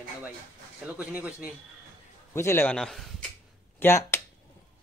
रहने दो भाई? चलो कुछ नहीं कुछ नहीं। भी छिलेगा ना क्या?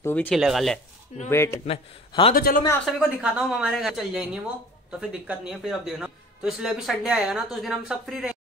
तू भी छिलेगा ले। वेट में हाँ तो चलो मैं आप सभी को दिखाता हूँ हमारे घर चल जाएँगे वो। तो फिर दिक्कत नहीं है फिर अब देखना। तो इसलिए अभी संडे आएगा ना तो उस दिन हम सब फ्री रहेंगे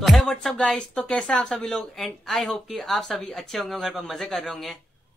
तो है व्हाट्सअप गाइस तो कैसे आप सभी लोग? एंड आई होप कि आप सभी अच्छे होंगे घर पर मज़े कर रहे होंगे।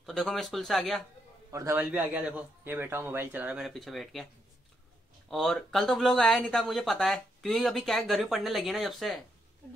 तो देखो मैं स्कूल से आ गया और धवल भी आ गया देखो। ये बैठा हूँ मोबाइल चला रहा है मेरे पीछे बैठ के। और कल तो व्लॉग आया नहीं था, मुझे पता है। क्योंकि अभी क्या है, गर्मी पड़ने लगी ना जब से।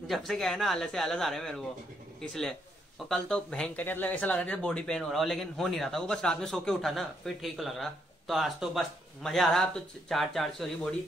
जब से क्या है ना, आलस से आलस आ रहे हैं मेरे को, इसलिए। और कल तो भयंकर मतलब ऐसा लग रहा था बॉडी पेन हो रहा हो, लेकिन हो नहीं रहा था। वो बस रात में सो के उठा ना, फिर ठीक लग रहा। तो आज तो बस मज़ा आ रहा, अब तो चार चार से हो रही बॉडी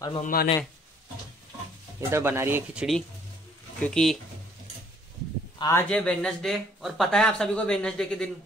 और मम्मा ने इधर बना रही है खिचड़ी, क्योंकि आज है वेडनेसडे और पता है आप सभी को वेडनेसडे के दिन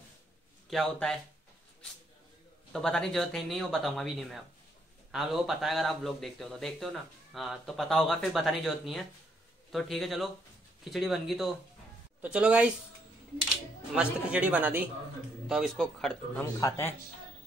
क्या होता है? तो बताने ज़रूरत है नहीं, वो बताऊँगा भी नहीं मैं अब। आप लोगों को पता है अगर आप लोग देखते हो तो। देखते हो ना? हाँ तो पता होगा फिर बताने की ज़रूरत नहीं है। तो ठीक है चलो। खिचड़ी बन गई तो। तो चलो गाइस मस्त खिचड़ी बना दी। तो अब इसको खड़ हम खाते हैं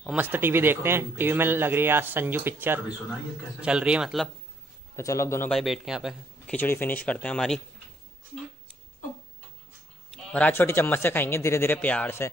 और मस्त टीवी देखते हैं। टीवी में लग रही है आज संजू पिक्चर चल रही है मतलब। तो चलो अब दोनों भाई बैठ के यहाँ पे खिचड़ी फिनिश करते हैं हमारी। और आज छोटी चम्मच से खाएँगे धीरे धीरे प्यार से।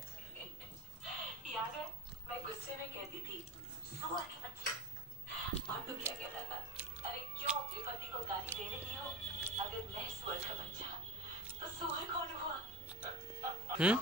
हम्म?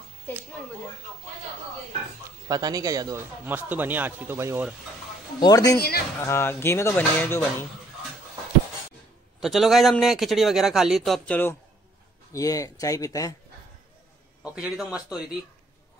पता नहीं क्या जादू मस्त बनी आज की तो भाई और। और दिन? हाँ घी में तो बनी है, जो बनी। तो चलो गाइस हमने खिचड़ी वगैरह खा ली तो अब चलो ये चाय पीते हैं। और खिचड़ी तो मस्त हो रही थी।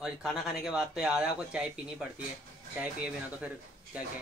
और खाना खाने के बाद तो है, आपको चाय पीनी पड़ती है। चाय पिए बिना तो फिर क्या क्या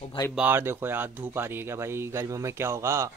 ओ भाई, बाहर देखो यार, धूप आ रही है क्या भाई? गर्मियों में क्या होगा?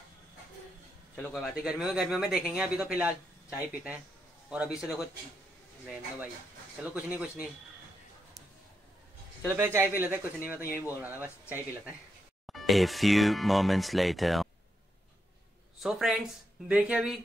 चलो कोई बात नहीं, गर्मियों में गर्मियों में देखेंगे अभी तो फ़िलहाल। चाय पीते हैं। और अभी से देखो रहने दो भाई। चलो कुछ नहीं कुछ नहीं। चलो पहले चाय पी लेते हैं कुछ नहीं मैं तो यही बोल रहा था बस चाय पी लेते हैं। A few moments later. So friends देखिए अभी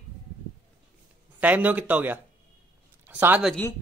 टाइम देखो कितना हो गया। सात बज गई।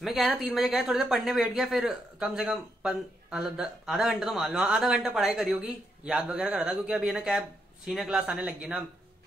मैं क्या है ना तीन बजे गया थोड़ी देर पढ़ने बैठ गया फिर कम से कम मतलब आधा घंटा तो मान लो। हाँ, आधा घंटा पढ़ाई करी होगी याद वगैरह करा था क्योंकि अभी है ना क्या सीनियर क्लास आने लग गई ना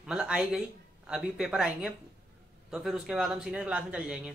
मतलब आई गई अभी पेपर आएँगे तो फिर उसके बाद हम सीनियर क्लास में चल जाएँगे।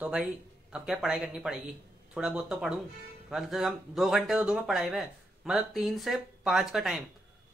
तो भाई, अब क्या पढ़ाई करनी पड़ेगी? थोड़ा बहुत तो पढ़ूं। मतलब हम दो घंटे तो दूँगा पढ़ाई में। मतलब तीन से पाँच का टाइम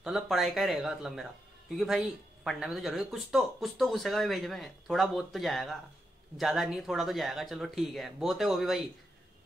तो मतलब पढ़ाई का ही रहेगा मतलब मेरा। क्योंकि भाई, पढ़ना में तो ज़रूरी कुछ तो कुछ तो घुसेगा भाई भेज में। थोड़ा बहुत तो जाएगा। ज़्यादा नहीं, थोड़ा तो जाएगा। चलो ठीक है। बहुत है वो भी भाई।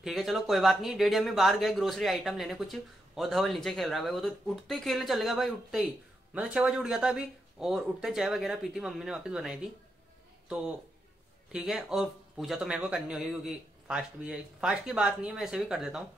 ठीक है, चलो कोई बात नहीं। डेडी अम्मी बाहर गए ग्रोसरी आइटम लेने कुछ। और धवल नीचे खेल रहा है। भाई, वो तो उठते ही खेलने चल गया भाई, उठते ही। मैं तो छः बजे उठ गया था अभी। और उठते चाय वगैरह पीती मम्मी ने वापस बनाई थी। तो ठीक है। और पूजा तो मेरे को करनी होगी क्योंकि फास्ट भी है। फास्ट की बात नहीं है, मैं ऐसे भी कर देता हूँ।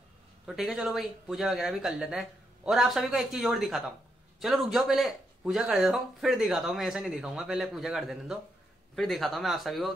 तो ठीक है, चलो भाई, पूजा वगैरह भी कर लेते हैं। और आप सभी को एक चीज़ और दिखाता हूँ। चलो, रुक जाओ, पहले पूजा कर देता हूँ, फिर दिखाता हूँ, मैं ऐसे नहीं दिखाऊँगा, पहले पूजा कर देने दो, फिर दिखाता हूँ मैं आप सभी को,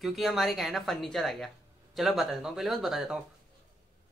क्योंकि हमारे क्या है ना फर्नीचर आ गया। चलो, बता देता हूँ, पहले बस बता देता हूँ।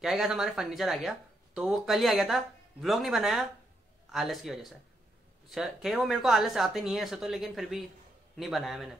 क्या है हमारे फर्नीचर आ गया। तो वो कल ही आ गया था। ब्लॉग नहीं बनाया, आलस की वजह से। च- खैर, वो मेरे को आलस आते नहीं है ऐसे तो लेकिन फिर भी नहीं बनाया मैंने।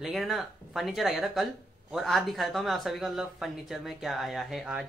लेकिन है ना फर्नीचर आ गया था कल। और आज दिखा देता हूँ मैं आप सभी को मतलब फर्नीचर में क्या आया है आज।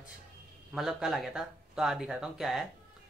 मतलब कल आ गया था तो आज दिखा देता हूँ क्या है।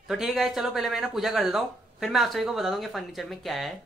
तो ठीक है चलो पहले मैं ना पूजा कर देता हूँ, फिर मैं आप सभी को बता दूँ कि फर्नीचर में क्या है।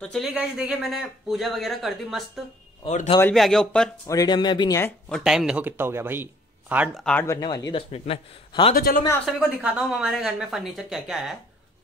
तो चलिए गाइस देखिए मैंने पूजा वगैरह कर दी मस्त, और धवल भी आ गया ऊपर और रेडियम में अभी नहीं आए और टाइम देखो कितना हो गया भाई। आठ आठ बजने वाली है दस मिनट में। हाँ तो चलो मैं आप सभी को दिखाता हूँ हमारे घर में फर्नीचर क्या क्या है।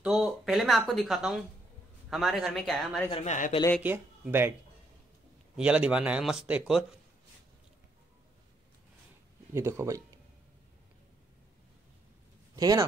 तो पहले मैं आपको दिखाता हूँ हमारे घर में क्या है? हमारे घर में आया पहले एक ये बेड ये वाला दीवाना है, मस्त एक और। ये देखो भाई। ठीक है ना?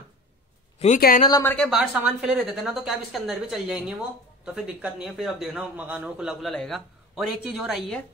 क्योंकि क्या है ना हमारे के बाहर सामान फैले रहते थे ना तो क्या इसके अंदर भी चल जाएँगे वो? तो फिर दिक्कत नहीं है, फिर अब देखना, मकान और खुला खुला लगेगा। और एक चीज़ और आई है,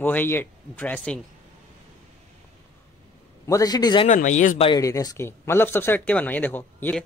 वो है ये ड्रेसिंग बहुत अच्छी डिज़ाइन बनवाई है इस बार एडी ने इसकी। मतलब सबसे हटके बनवाई है, देखो, ये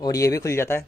और ये भी खुल जाता है।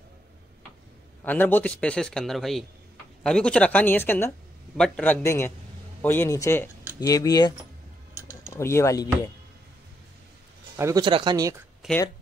अंदर बहुत स्पेस है इसके अंदर भाई। अभी कुछ रखा नहीं है इसके अंदर बट रख देंगे। और ये नीचे, ये भी है और ये वाली भी है। अभी कुछ रखा नहीं है, खैर।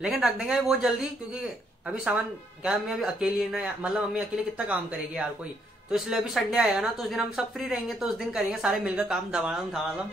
लेकिन रख देंगे बहुत जल्दी, क्योंकि अभी सामान, क्या मम्मी अभी अकेली ना मतलब मम्मी अकेले कितना काम करेगी यार कोई। तो इसलिए अभी संडे आएगा ना तो उस दिन हम सब फ्री रहेंगे तो उस दिन करेंगे, सारे मिलकर काम धमाड़म धमाड़म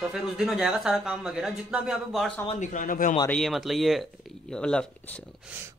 तो फिर उस दिन हो जाएगा सारा काम वगैरह। जितना भी यहाँ पे बाहर सामान दिख रहा है ना भाई, हमारे ये मतलब ये मतलब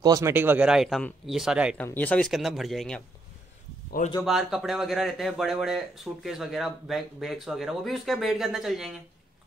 कॉस्मेटिक वगैरह आइटम ये सारे आइटम ये सब इसके अंदर भर जाएँगे अब। और जो बाहर कपड़े वगैरह रहते हैं बड़े बड़े सूटकेस वगैरह बैग बैग्स वगैरह, वो भी उसके बेड के अंदर चल जाएँगे।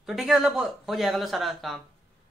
तो ठीक है मतलब हो- जाएगा लो सारा काम।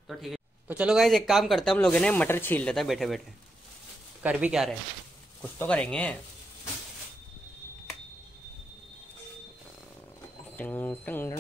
तो ठीक है। तो चलो गाइज़ एक काम करते हैं हम लोग ने मटर छील लेते हैं बैठे बैठे कर भी क्या रहे कुछ तो करेंगे। टिंग टिंग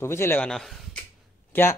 तू भी छिलेगा ना? क्या?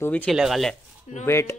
तू भी छिलेगा ले। वेट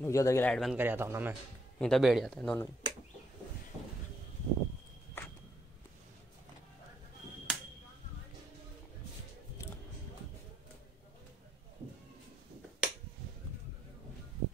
मुझे उधर की लाइट बंद कर जाता हूँ ना मैं। नहीं तो बैठ जाते हैं दोनों ही।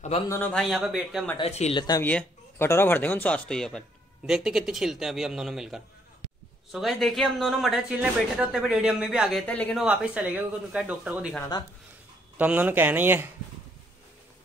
अब हम दोनों भाई यहाँ पे बैठ कर मटर छील लेते हैं अब ये। कटोरा भर देंगे उन सॉस तो ये अपन। देखते कितनी छीलते हैं अभी हम दोनों मिलकर। सो गाइस देखिए, हम दोनों मटर छीलने बैठे थे, उतने पे डैडी अम्मी भी आ गए थे, लेकिन वो वापस चले गए क्योंकि उनका डॉक्टर को दिखाना था। तो हम दोनों कहना ही है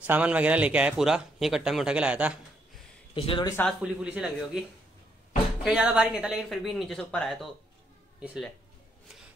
सामान वगैरह लेके आए पूरा, ये कट्टा में उठा के लाया था। इसलिए थोड़ी सांस फूली फूली सी लग रही होगी। कहीं ज़्यादा भारी नहीं था, लेकिन फिर भी नीचे से ऊपर आया तो इसलिए।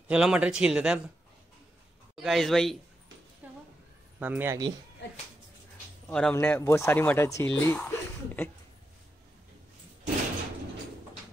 चलो मटर छील देते हैं अब। गाइस भाई, मम्मी आ गई। और हमने बहुत सारी मटर छील ली।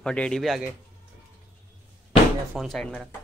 और डैडी भी आ गए। फ़ोन साइड में रख।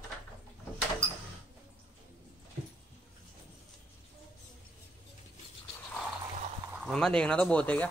मम्मा देखना तो बहुत है क्या?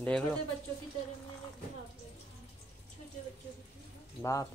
देख लो। बच्चों की तरह मेरे बाप।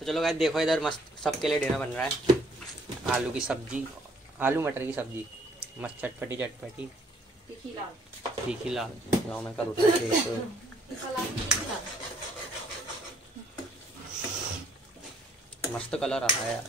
तो चलो गाइस देखो इधर मस्त सबके लिए डिनर बन रहा है। आलू की सब्ज़ी आलू मटर की सब्ज़ी। मस्त चटपटी चटपटी। तीखी लाल। तीखी लाल। गाँव में करूँ मस्त कलर आ रहा है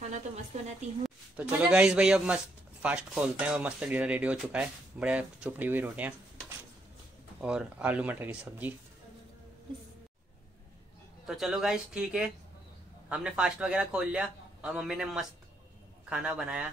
खाना तो मस्त बनाती हूँ। तो चलो गाइस भाई अब मस्त फास्ट खोलते हैं और मस्त डिनर रेडी हो चुका है। बढ़िया चुपड़ी हुई रोटियाँ और आलू मटर की सब्ज़ी। तो चलो गाइस ठीक है। हमने फास्ट वगैरह खोल लिया और मम्मी ने मस्त खाना बनाया।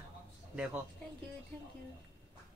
देखो। Thank you thank you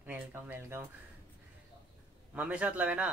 welcome welcome mummy से मतलब है ना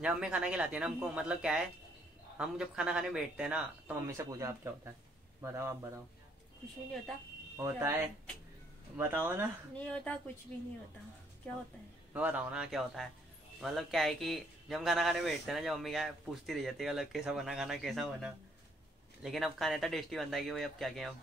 जब मम्मी खाना खिलाती है ना हमको मतलब क्या है हम जब खाना खाने बैठते हैं ना तो मम्मी से पूछो आप क्या होता है? बताओ आप बताओ। कुछ भी नहीं होता। होता है। बताओ ना। नहीं होता कुछ भी नहीं होता। क्या होता है? मैं बताऊँ ना क्या होता है। मतलब क्या है कि जब हम खाना खाने बैठते हैं ना जब मम्मी क्या है, पूछती रह जाती है अलग कैसा बना खाना कैसा बना? लेकिन अब खाना इतना टेस्टी बनता है कि भाई अब क्या क्या अब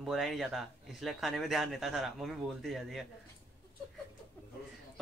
बोला ही नहीं जाता। इसलिए खाने में ध्यान है सारा। मम्मी बोलती जाती है।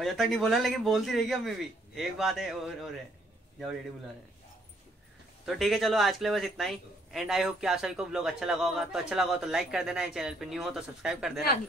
और जब तक नहीं बोला लेकिन बोलती रहेगी मम्मी भी। एक बात है और और है। जाओ डैडी बुला रहे तो ठीक है चलो आज के लिए बस इतना ही। एंड आई होप कि आप सभी को ब्लॉग अच्छा लगा होगा। तो अच्छा लगा हो तो लाइक कर देना चैनल पे न्यू हो तो सब्सक्राइब कर देना।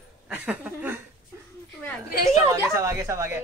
सब आगे सब आगे सब आगे।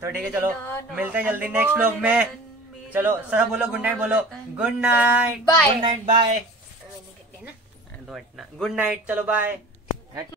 तो ठीक है चलो मिलते हैं जल्दी नेक्स्ट व्लॉग में। चलो सब बोलो गुड नाइट बोलो। Good night. Good night bye हैं गुड नाइट चलो बाय